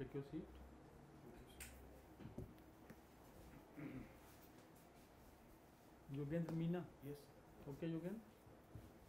Take your seat. Yogendra Meena. Yes. Okay, Yogendra.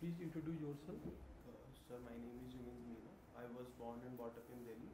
Please introduce yourself. Uh, sir, my name is Yogendra Meena. I was born and brought up in Delhi.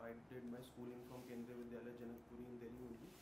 I did my schooling from Kendriya Vidyalaya Janakpuri in Delhi only.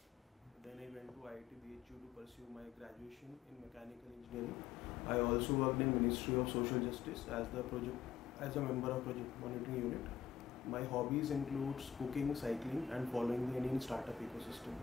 Then I went to IIT BHU to pursue my graduation in mechanical engineering. I also worked in Ministry of Social Justice as the project as a member of project monitoring unit. My hobbies includes cooking, cycling, and following the Indian startup ecosystem.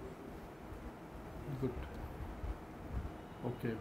Good. Okay.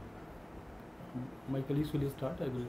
M- My colleagues will start. I will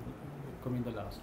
come in the last.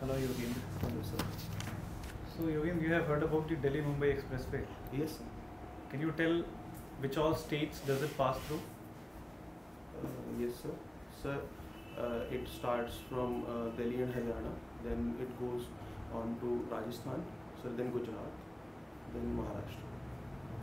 Hello, Yogendra. Hello, sir. So, Yogendra, you have heard about the Delhi Mumbai Expressway. Yes, sir. Can you tell which all states does it pass through? Uh, yes, sir. Sir, uh, it starts from uh, Delhi and Haryana, then it goes on to Rajasthan, sir, then Gujarat, then Maharashtra.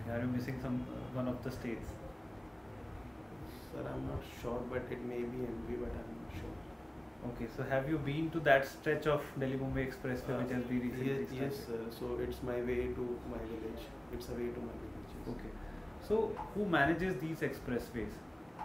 Okay, Are you missing some uh, one of the states? Sir, I'm not sure, but it may be MP, but I'm not sure. Okay, so have you been to that stretch of Delhi Mumbai Expressway which has been recently yes, started? yes, sir. So it's my way to my village. It's a way to my village. yes. Okay. So, who manages these expressways?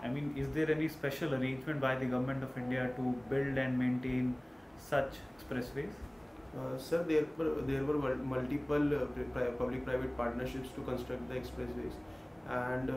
I mean, is there any special arrangement by the government of India to build and maintain such expressways? Uh, sir, there were, there were multiple uh, pri- pri- public-private partnerships to construct the expressways, and uh,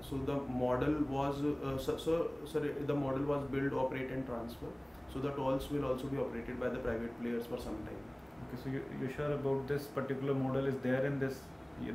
so the model was uh, so, so, so the model was build, operate, and transfer. So the tolls will also be operated by the private players for some time. Okay, so you, you're sure about this particular model is there in this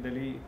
Delhi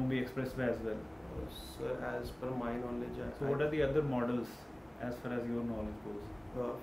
Mumbai Expressway as well? Uh, sir, as per my knowledge, I, So, what are the other models as far as your knowledge goes?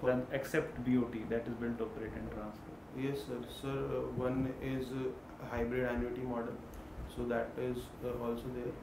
uh, except BOT, that is built, operate, and transfer. Yes, sir. Sir, uh, one is uh, hybrid annuity model, so that is uh, also there.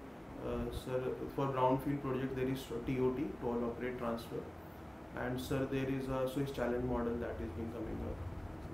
Uh, sir, for brownfield project there is TOT, toll operate transfer, and sir there is a Swiss challenge model that is been coming up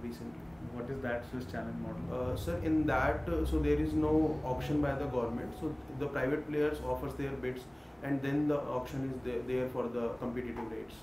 recently. What is that Swiss challenge model? Uh, sir, in that uh, so there is no auction by the government, so the private players offers their bids, and then the auction is there, there for the competitive rates.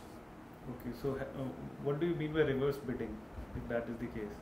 Okay, so uh, what do you mean by reverse bidding, if that is the case?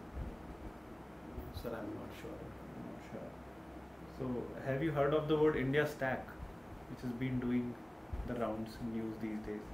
Sir, I'm not sure. I'm not sure. So, have you heard of the word India Stack, which has been doing the rounds in news these days?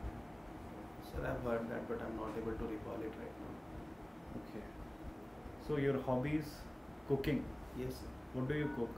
Sir, I've heard that, but I'm not able to recall it right now. Okay. So, your hobbies, cooking. Yes, sir. What do you cook?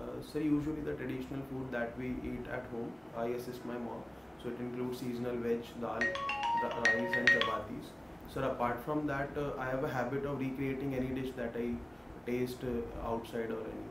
Uh, so usually the traditional food that we eat at home, I assist my mom. So it includes seasonal veg, dal, rice and chapatis. So apart from that, uh, I have a habit of recreating any dish that I taste uh, outside or any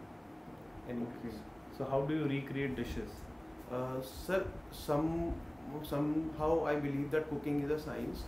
any Okay. place. So, how do you recreate dishes? Uh, sir, some somehow I believe that cooking is a science.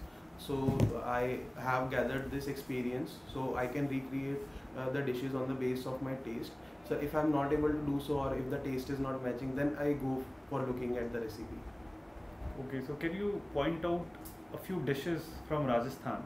So I have gathered this experience, so I can recreate uh, the dishes on the base of my taste. So if I'm not able to do so, or if the taste is not matching, then I go for looking at the recipe. Okay, so can you point out a few dishes from Rajasthan?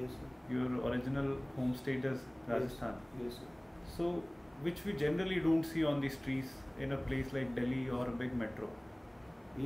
Yes, sir. Your original home state is Rajasthan. Yes, sir. So, which we generally don't see on the streets in a place like Delhi or a big metro.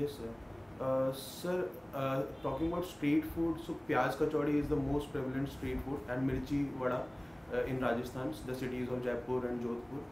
Yes, sir. Uh, sir, uh, talking about street food, so pyaz kachori is the most prevalent street food, and mirchi vada uh, in Rajasthan, the cities of Jaipur and Jodhpur.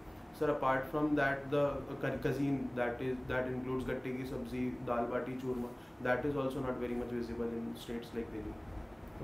Sir, apart from that, the cuisine that is that includes gatte ki sabzi, dal bati churma, that is also not very much visible in states like Delhi.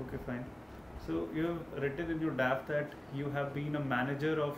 Okay, fine. So, you have written in your DAF that you have been a manager of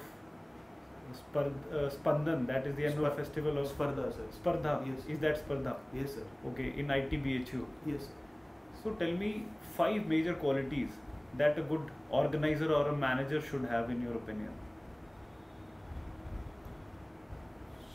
Spar- uh, Spandan, that is the annual Spar- festival of Spardha, sir. Spardha. Yes. Is that Spardha? Yes, sir. Okay, in ITBHU. Yes, sir. So tell me five major qualities that a good organizer or a manager should have in your opinion.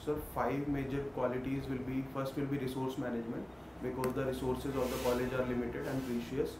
So five major qualities will be first will be resource management because the resources of the college are limited and precious.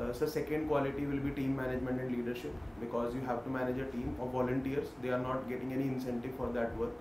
Uh, so second quality will be team management and leadership because you have to manage a team of volunteers. They are not getting any incentive for that work.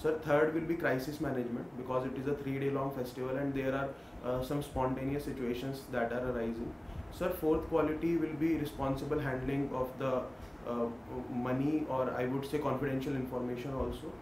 So third will be crisis management because it is a three-day long festival and there are uh, some spontaneous situations that are arising. So fourth quality will be responsible handling of the uh, money or I would say confidential information also.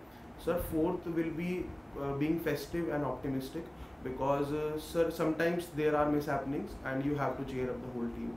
Sir, fourth will be uh, being festive and optimistic because, uh, sir, sometimes there are mishappenings and you have to cheer up the whole team.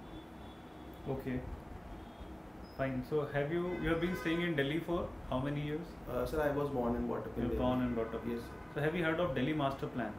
Okay. Fine. So have you you have been staying in Delhi for how many years? Uh, sir, I was born and brought up in You're Delhi. born and brought up. Yes. So have you heard of Delhi Master Plan?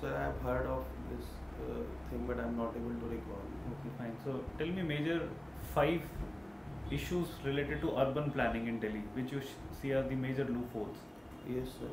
Sir, I have heard of this uh, thing, but I'm not able to recall. Okay, fine. So tell me major five issues related to urban planning in Delhi, which you see are the major loopholes. Yes, sir.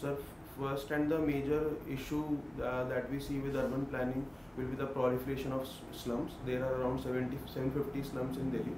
Sir, first and the major issue uh, that we see with urban planning will be the proliferation of slums. There are around 70, 750 slums in Delhi.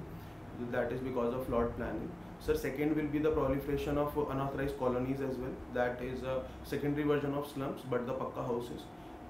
That is because of flawed planning. Sir, second will be the proliferation of unauthorized colonies as well. That is a secondary version of slums, but the pakka houses.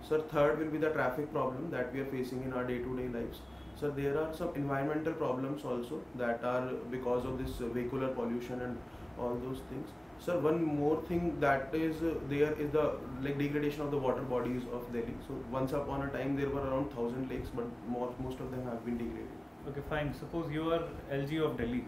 Sir, third will be the traffic problem that we are facing in our day-to-day lives. So there are some environmental problems also that are because of this vehicular pollution and all those things. Sir, one more thing that is uh, there is the like degradation of the water bodies of Delhi. So once upon a time there were around thousand lakes, but most most of them have been degraded. Okay, fine. Suppose you are LG of Delhi.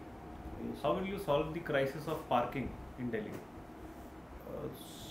Yes. How will you solve the crisis of parking in Delhi? Uh,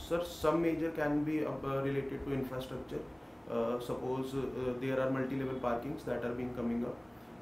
sir, some major can be uh, related to infrastructure. Uh, suppose uh, there are multi-level parkings that are being coming up.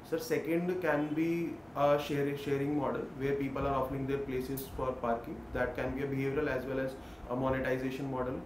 Sir, second can be a share, sharing model where people are offering their places for parking. That can be a behavioral as well as a monetization model.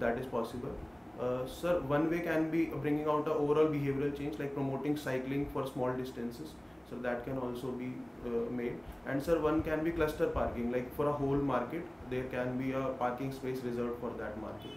That is possible. Uh, sir, one way can be bringing out a overall behavioral change like promoting cycling for small distances. So that can also be uh, made. And sir, one can be cluster parking like for a whole market there can be a parking space reserved for that market.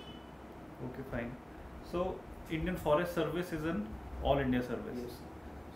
Okay, fine. So Indian Forest Service is an all India service. Yes.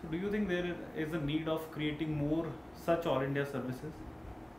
So do you think there is a need of creating more such all India services?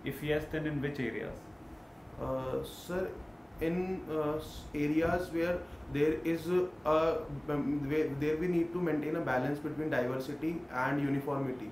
If yes, then in which areas? Uh, sir, in uh, areas where there is a um, where there we need to maintain a balance between diversity and uniformity.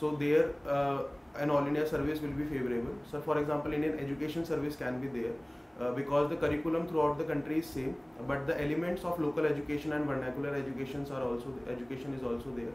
So there uh, an all India service will be favorable. So for example, Indian education service can be there. Uh, because the curriculum throughout the country is same, but the elements of local education and vernacular educations are also education is also there.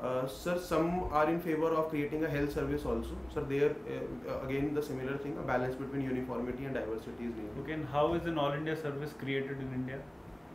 Uh, sir, some are in favor of creating a health service also. Sir, there uh, again the similar thing, a balance between uniformity and diversity is needed. Okay, and how is an all India service created in India?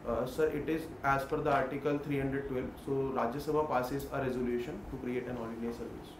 Uh, sir, it is as per the Article 312. So Rajya Sabha passes a resolution to create an all India service.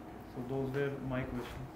Okay. So those were my questions.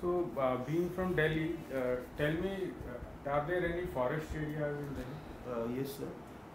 So, uh, being from Delhi, uh, tell me, uh, are there any forest areas in Delhi? Uh, yes, sir.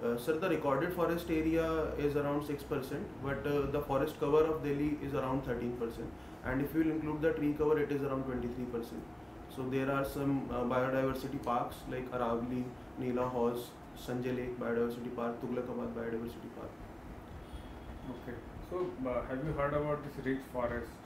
Uh, sir, the recorded forest area is around 6%, but uh, the forest cover of Delhi is around 13%. And if you will include the tree cover, it is around 23%. So there are some uh, biodiversity parks like Aravali, Neela Hauz, Sanjay Lake Biodiversity Park, Tughlakabad Biodiversity Park. Okay. So, uh, have you heard about this Ridge forest?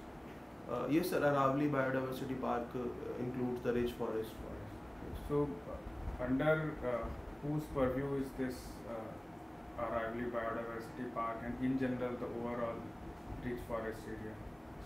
Uh, yes, sir, Aravali Biodiversity Park uh, includes the Ridge forest. Yes. So, uh, under whose purview is this uh, Aravali Biodiversity Park and in general the overall Ridge forest area?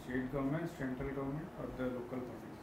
State government, central government, or the local bodies?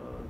Uh,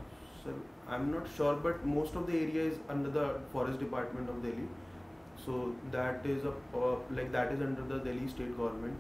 sir, I'm not sure, but most of the area is under the Forest Department of Delhi. So that is a uh, like that is under the Delhi state government,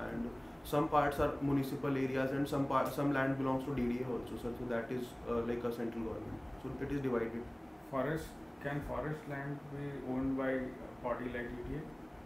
and some parts are municipal areas, and some part some land belongs to DDA also, sir. So that is uh, like a central government. So it is divided. Forest can forest land be owned by a body like DDA?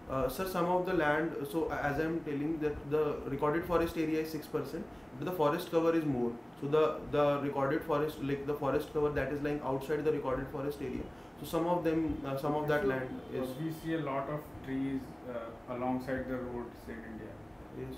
Uh, sir, some of the land. So as I'm telling that the recorded forest area is six percent, but the forest cover is more. So the the recorded forest like the forest cover that is lying outside the recorded forest area. So some of them, uh, some of that land is. we see a lot of trees uh, alongside the roads in India. Yes.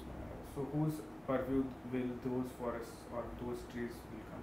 So whose purview will those forests or those trees will come?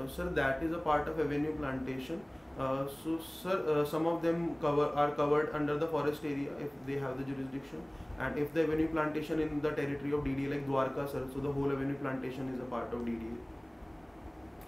Uh, sir, that is a part of avenue plantation. Uh, so, sir, uh, some of them cover are covered under the forest area if they have the jurisdiction, and if the avenue plantation in the territory of DDA like Dwarka, sir, so the whole avenue plantation is a part of DDA.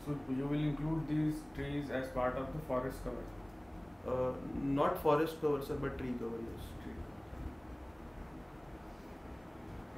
So you will include these trees as part of the forest cover. Uh, not forest cover, sir, but tree cover. Yes. Tree.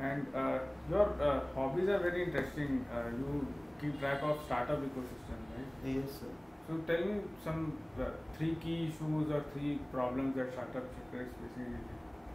And uh, your uh, hobbies are very interesting. Uh, you keep track of startup ecosystem, right? Yes, sir. So tell me some uh, three key issues or three problems that startup sector is facing.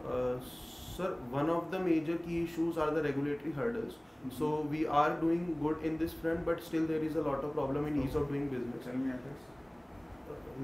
Uh, sir, one of the major key issues are the regulatory hurdles. Mm-hmm. So we are doing good in this front, but still there is a lot of problem in ease of doing business. Tell me others.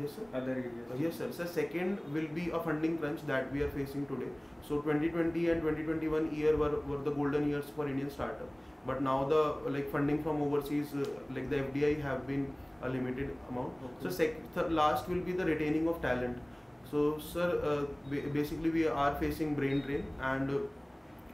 Yes, sir. other areas? Uh, Yes, sir. So second will be a funding crunch that we are facing today. So 2020 and 2021 year were, were the golden years for Indian startup. But now the like funding from overseas, uh, like the FDI, have been a limited amount. So sec- th- last will be the retaining of talent. So sir, uh, ba- basically we are facing brain drain and. Uh,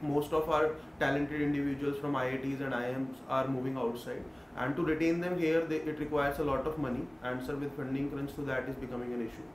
most of our talented individuals from IITs and IIMs are moving outside and to retain them here they, it requires a lot of money. And sir with funding crunch so that is becoming an issue.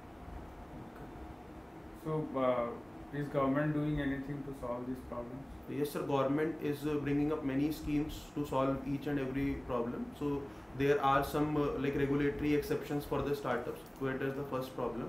So, uh, is government doing anything to solve these problems? yes sir. Government is uh, bringing up many schemes to solve each and every problem. So there are some uh, like regulatory exceptions for the startups. Where it is the first problem.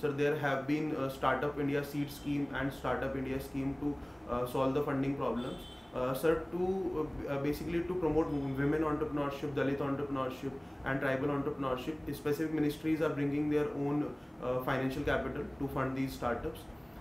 Sir there have been uh, startup india seed scheme and startup india scheme to uh, solve the funding problems uh, sir to uh, uh, basically to promote women entrepreneurship dalit entrepreneurship and tribal entrepreneurship specific ministries are bringing their own uh, financial capital to fund these startups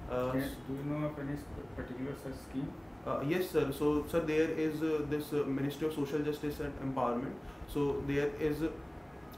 uh, Can, do you know of any particular such scheme? uh, yes, sir. So, sir, there is uh, this uh, Ministry of Social Justice and Empowerment. So, there is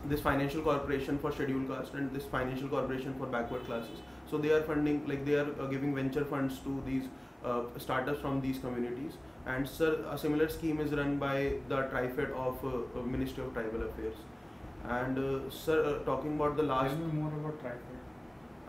this financial corporation for scheduled caste and this financial corporation for backward classes. So, they are funding, like they are uh, giving venture funds to these uh, startups from these communities. And, sir, a similar scheme is run by the TriFed of uh, Ministry of Tribal Affairs. And, uh, sir, uh, talking about the last. Tell me more about TriFed.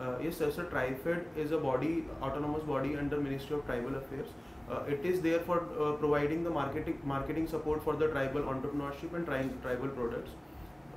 Uh, yes, sir. Sir, TriFed is a body, autonomous body under Ministry of Tribal Affairs. Uh, it is there for uh, providing the marketing marketing support for the tribal entrepreneurship and tri- tribal products.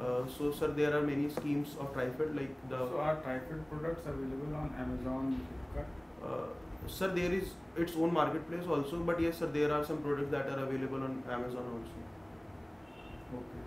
Uh, so, sir, there are many schemes of TriFed like the. So, are TriFed products available on Amazon, Flipkart? Uh, sir, there is its own marketplace also, but yes, sir, there are some products that are available on Amazon also. Okay.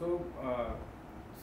So, uh,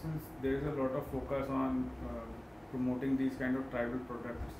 since there is a lot of focus on uh, promoting these kind of tribal products,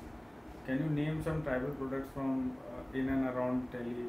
can you name some tribal products from uh, in and around Delhi?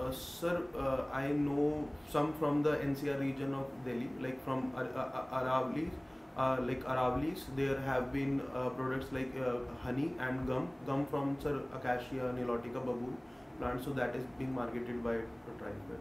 Uh, sir, uh, I know some from the NCR region of Delhi, like from Ar- Ar- Ar- Aravlis. Uh, like Aravlis, there have been uh, products like uh, honey and gum, gum from Sir Acacia nilotica babool plant, so that is being marketed by TriFed.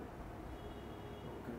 Okay.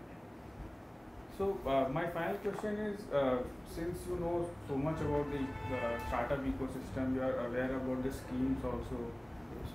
So, uh, my final question is uh, since you know so much about the uh, startup ecosystem, you are aware about the schemes also.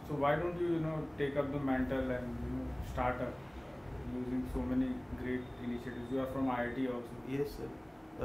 So, why don't you, you know, take up the mantle and you know, start up uh, using so many great initiatives? You are from IIT also. Yes, sir.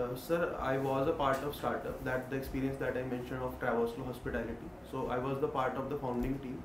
Uh, sir, I was a part of startup. That the experience that I mentioned of Traversal Hospitality. So I was the part of the founding team.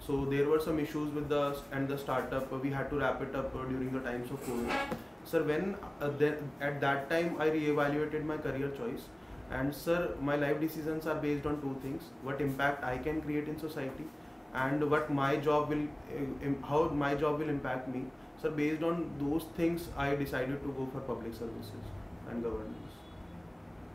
So there were some issues with the and the startup. We had to wrap it up uh, during the times of COVID. Sir, when uh, then at that time I reevaluated my career choice, and sir, my life decisions are based on two things: what impact I can create in society, and what my job will, uh, how my job will impact me. So based on those things, I decided to go for public services and governance.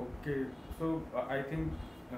Okay, so uh, I think uh,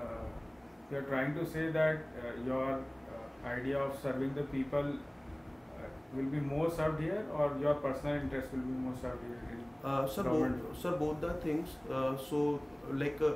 you are trying to say that uh, your uh, idea of serving the people uh, will be more served here, or your personal interest will be more served here. In Uh, sir, both, sir, both the things. Uh, so, like uh,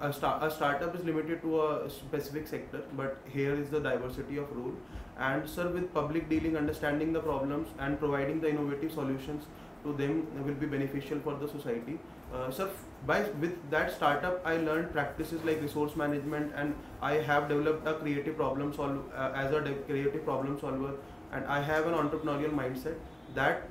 a, sta- a startup is limited to a specific sector, but here is the diversity of role. And sir, with public dealing, understanding the problems and providing the innovative solutions to them will be beneficial for the society. Uh, sir, by with that startup, I learned practices like resource management, and I have developed a creative problem solve uh, as a creative problem solver, and I have an entrepreneurial mindset. That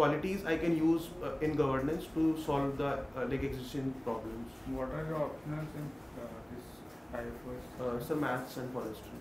qualities I can use uh, in governance to solve the uh, like existing problems. what are your options in uh, this diverse? Uh, so maths and forestry.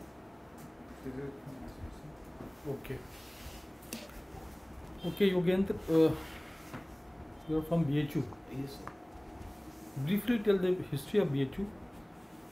This is from my side, sir. Okay. Okay, Yogendra, uh, you're from BHU. Yes. Sir. Briefly tell the history of BHU.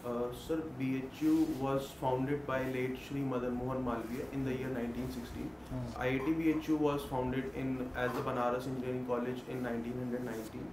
Uh, sir, BHU was founded by late Shri Madan Mohan Malviya in the year 1916. IIT BHU was founded in as the Banaras Engineering College in 1919.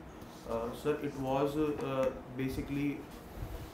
Uh, sir, it was uh, basically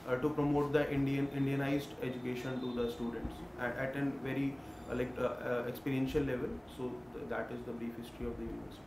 uh, to promote the Indian Indianized education to the students at, at a very uh, like uh, uh, experiential level. So th- that is the brief history of the university.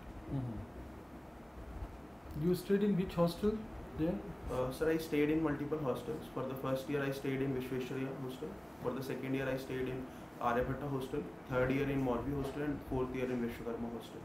You stayed in which hostel there? Uh, sir, I stayed in multiple hostels. For the first year, I stayed in Vishweshwarya hostel. For the second year, I stayed in Aryabhatta hostel. Third year in Morbi hostel, and fourth year in Vishwakarma hostel.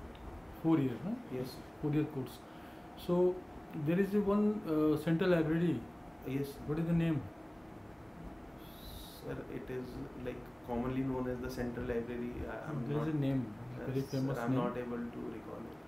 Four years, huh? Yes. Four year course. So there is one uh, central library. Yes, What is the name? sir. It is like commonly known as the Central Library. I, I'm there not. is a name, very yes, famous sir, I'm name. not able to recall it.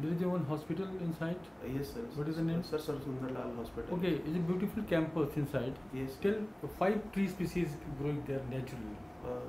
There is one hospital inside. Yes, sir. What is the name? Sir, Sir Sundarlal Hospital. Okay, it's a beautiful campus inside. Yes. Tell five tree species growing there naturally. Uh,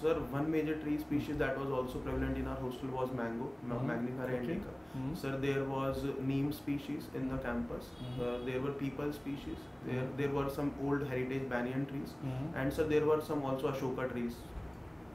sir, one major tree species that was also prevalent in our hostel was mango, Ma- Mhm. Magnifera Okay. indica. Sir, there was neem species in the campus. Mhm. Uh, there were peepal species. There, Mhm. there were some old heritage banyan trees, Mhm. and sir, there were some also Ashoka trees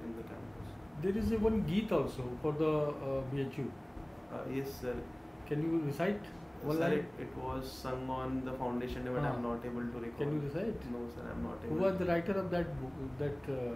in the campus. There is a one Geet also for the uh, BHU. Uh, yes, sir. Can you recite one sir, line? it, it was sung on the foundation day, but Ah. I'm not able to recall. Can you recite? No, sir, I'm not Who was the writer of that book, that uh,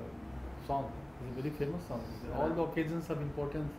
song? It's a very famous song. All the occasions of importance.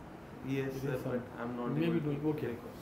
Yes, It sir, sung. but I'm not Maybe able to okay. recall.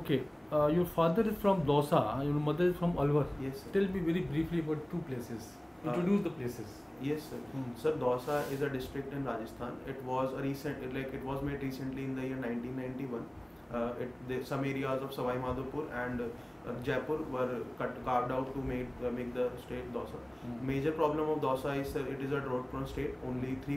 Okay, uh, your father is from Dausa, your mother is from Alwar. Yes, sir. Tell me very briefly about two places. Uh, Introduce the places. Yes, sir. Hmm. Sir, Dausa is a district in Rajasthan. It was a recent, like it was made recently in the year 1991. Uh, it, the, some areas of Savai Madhopur and uh, Jaipur were cut, carved out to make uh, make the state Dausa. Mm. Major problem of Dausa is sir, it is a drought-prone state. Only three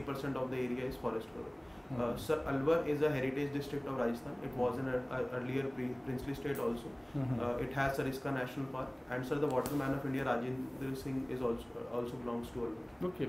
percent of the area is forest cover. Uh, sir, Alwar is a heritage district of Rajasthan. It was in a, a earlier pre- princely state also. Mhm. Uh, it has Sariska National Park, and sir, the waterman of India, Rajendra Singh, is also uh, also belongs to Alwar. Okay.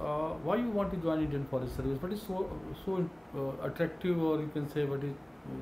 Uh, why you want to join Indian Forest Service? What is so so uh, attractive, or you can say what is uh,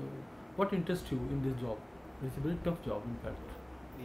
uh, what interests you in this job? It's a very tough job, in fact.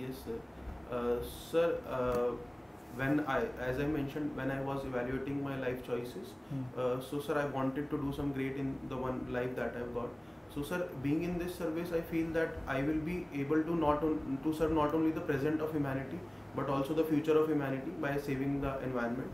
Yes, sir. Uh, sir, uh, when I, as I mentioned, when I was evaluating my life choices, uh, so sir, I wanted to do some great in the one life that I've got. So, sir, being in this service, I feel that I will be able to not on, to serve not only the present of humanity, but also the future of humanity by saving the environment.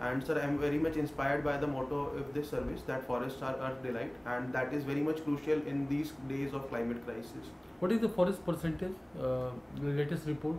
And sir, I am very much inspired by the motto of this service that forests are our delight, and that is very much crucial in these days of climate crisis. What is the forest percentage? Uh, the latest report.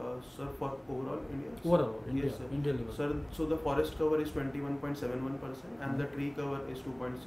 Uh, sir, for overall India. Overall, India, Yes, sir. India level. Sir, so the forest cover is 21.71% and the tree cover is 2.61%.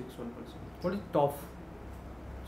What is TOF?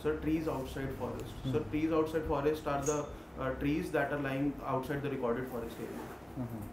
Sir, trees outside forest. Hmm. Sir, trees outside forest are the uh, trees that are lying outside the recorded forest area. Mhm.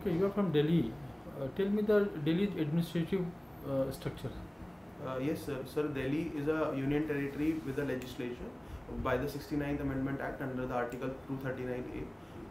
Okay, you are from Delhi. Uh, tell me the Delhi administrative uh, structure. Uh, yes, sir. Sir, Delhi is a union territory with a legislature by the 69th Amendment Act under the Article 239A.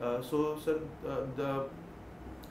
Uh, so, sir, uh, the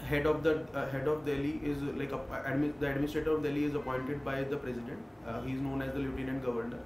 head of the uh, head of Delhi is like a, admi- the administrator of Delhi is appointed by the president. Uh, he is known as the lieutenant governor,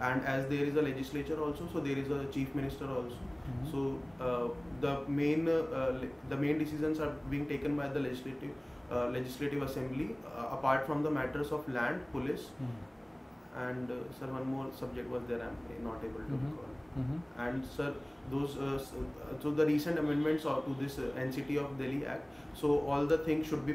and as there is a legislature also, so there is a chief minister also. Mhm. So uh, the main uh, le- the main decisions are being taken by the legislative uh, legislative assembly uh, apart from the matters of land, police, Mhm. and sir one more subject was there I'm not able to Mhm. recall. Mhm. And sir, those uh, uh, so the recent amendments are to this uh, NCT of Delhi Act. So all the things should be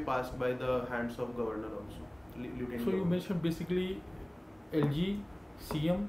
passed by the hands of governor also. Lieutenant So you mentioned basically LG, CM,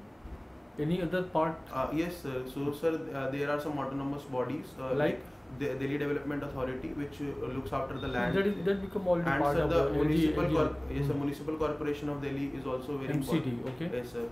any other part Uh, yes, sir. So, sir, uh, there are some autonomous bodies uh, Like? the Delhi Development Authority, which uh, looks after the land. that is that become already and part sir, of the LG, municipal LG. corp- yes, the Mm. municipal corporation of Delhi is also very MCD, important. okay. Yes, sir.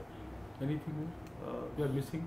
Anything more Uh, you are missing?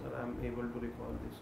Sir, I'm able to recall this.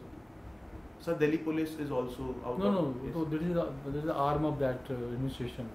Sir, Delhi Police is also out. No, no. yes. So there is a there is an arm of that uh, administration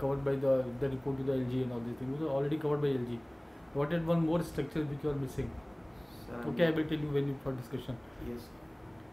covered by the the report to the LG and all these things. It was already covered by LG. What is one more structure which you are missing? Sir, I'm Okay, I will tell you when you for discussion. Yes.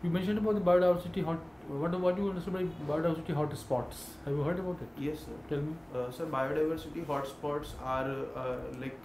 You mentioned about the biodiversity hot. What what do you understand by biodiversity hotspots? Have you heard about it? Yes, sir. Tell me. Uh, sir, biodiversity hotspots are uh, like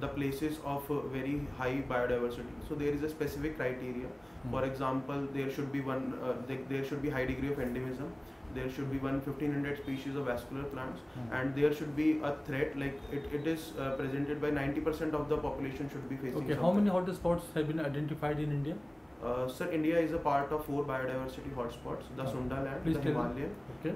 the places of uh, very high biodiversity. So there is a specific criteria. For Hmm. example, there should be one. Uh, there, there should be high degree of endemism. There should be one 1500 species of vascular plants, Hmm. and there should be a threat. Like it, it is uh, presented by 90% of the population should be facing. Okay, some how many hotspots have been identified in India? Uh, sir, India is a part of four biodiversity hotspots: the Ah. Sundaland, Please the. Himalayan, Okay.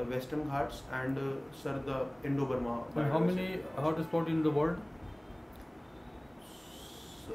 uh, Western Ghats, and uh, sir, the Indo-Burma. How many hotspots in the world?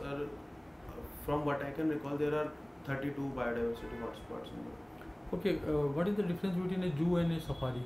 Sir, from what I can recall, there are 32 biodiversity hotspots in the Okay, uh, what is the difference between a zoo and a safari?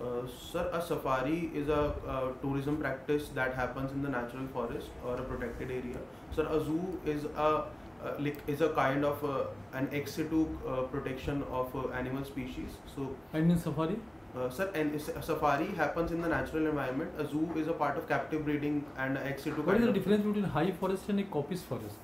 Uh, sir, a safari is a uh, tourism practice that happens in the natural forest or a protected area. Sir, a zoo is a uh, like is a kind of uh, an ex situ uh, protection of uh, animal species. So, And in safari? Uh, sir, and safari happens in the natural environment. A zoo is a part of captive breeding and ex situ. What is the difference between high forest and a coppice forest?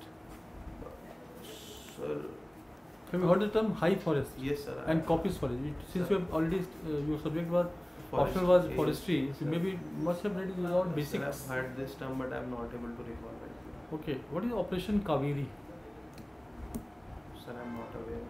Sir, Have you heard the term high forest yes, sir. and coppice forest? Since Sir. you have already, uh, your subject was, Forest- optional was yes, forestry, so maybe must have read it all Sir, basics. I've heard this term, but I'm not able to recall now. Okay, what is Operation Kaveri? Sir, I'm not aware.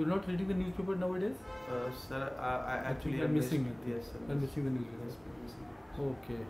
You're not reading the newspaper nowadays? Uh, sir, I, I actually I'm missing it. Yes, sir. I'm missing the newspaper. Missing it. Okay.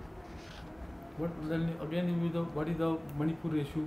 What then again the what is the Manipur issue?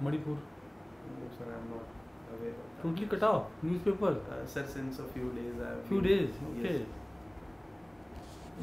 Manipur No, sir, I'm not aware of that. totally cut off newspaper. Uh, sir, since a few days I've Few been- days. Okay. Yes.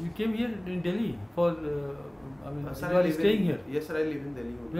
You came here in Delhi for. Uh, I mean, Uh, sir, you I are staying in, here. Yes, sir, I live in Delhi only.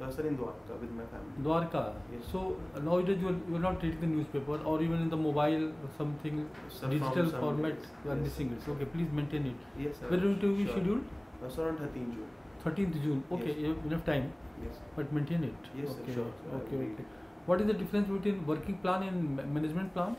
Uh, sir, in Dwarka with my family. Dwarka. Yes. So uh, nowadays you are, you are not reading the newspaper or even in the mobile or something Sir, from digital some format days. you are Yes, missing sir. it. So, okay, please maintain it. Yes, sir. When will it be Sure. scheduled? Uh, sir, on 13 June. 13th June. Okay, Yes. you have enough time, Yes. but maintain it. Yes, sir, okay. sure, sir, I will Okay, read okay. What is the difference between working plan and ma- management plan?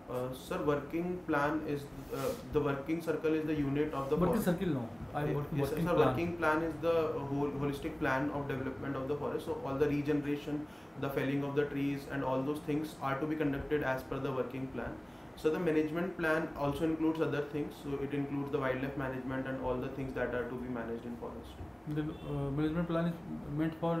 Uh, sir, working plan is uh, the working circle is the unit of the working forest. circle no. I work, yes, sir, working sir, plan. working plan is the whole holistic plan of development of the forest. So all the regeneration, the felling of the trees, and all those things are to be conducted as per the working plan. So the management plan also includes other things. So it includes the wildlife management and all the things that are to be managed in forest. The uh, management plan is meant for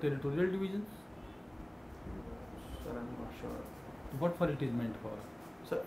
territorial divisions. Sir, I'm not sure. What for it is meant for? So,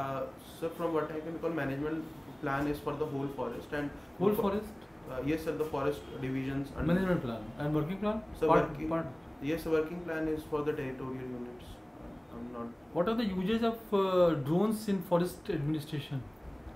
uh, so from what I can recall, management plan is for the whole forest and Whole for- forest Uh, yes, sir. The forest divisions. under- management plan and working plan. So part, working- part. Yes, working plan is for the territorial units. Uh, I'm not. What are the uses of uh, drones in forest administration?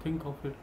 Think of it.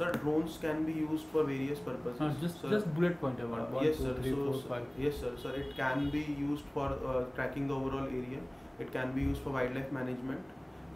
Sir, drones can be used for various purposes. Uh, just Sir, just bullet point I uh. One, yes, two, sir. three, so, four, five. yes, sir. Sir, it can be used for uh, tracking the overall area. It can be used for wildlife management.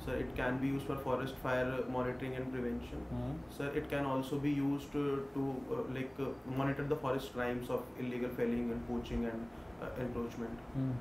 Sir, it can be used for forest fire uh, monitoring and prevention. Uh, Sir, it can also be used to, to uh, like uh, monitor the forest crimes of illegal felling and poaching and uh, encroachment. mm.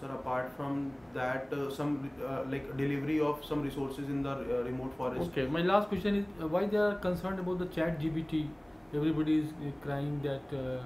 Sir, apart from that, uh, some uh, like delivery of some resources in the uh, remote forest. Okay, my last question is uh, why they are concerned about the ChatGPT? Everybody is uh, crying that uh,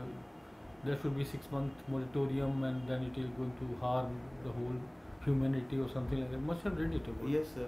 there should be six month moratorium and then it is going to harm the whole humanity or something like that. Must have read it about. Yes, sir.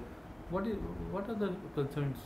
What is what are the concerns?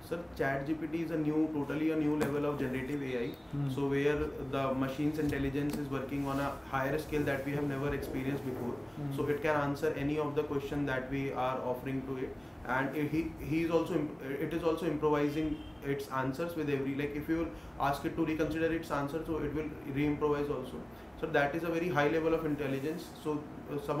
Sir, ChatGPT is a new, totally a new level of generative AI. Hmm. So where the machine's intelligence is working on a higher scale that we have never experienced before. Hmm. So it can answer any of the question that we are offering to it, and he he is also it is also improvising its answers with every like if you ask it to reconsider its answer, so it will re-improvise also. So that is a very high level of intelligence. So uh, some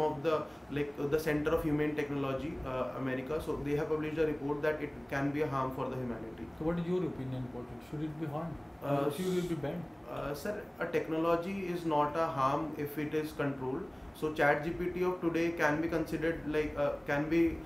of the like uh, the Center of Humane Technology, uh, America, so they have published a report that it can be a harm for the humanity. So what is your opinion about it? Should it be harmed? Uh, should it be banned? Uh, sir, a technology is not a harm if it is controlled. So ChatGPT of today can be considered like uh, can be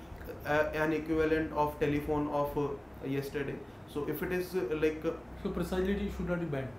uh, an equivalent of telephone of uh, yesterday. So if it is uh, like uh, So precisely it should not be banned.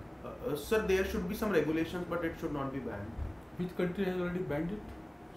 Uh, sir, there should be some regulations, but it should not be banned. Which country has already banned it?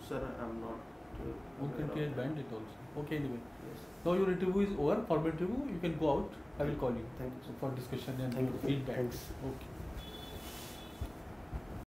Sir, I'm not. Uh, One country has banned it also. Okay, anyway. Yes. Now your interview is over. Formal interview. You can go out. I will call you Thank you. for discussion and Thank you. feedback. Thanks. Okay.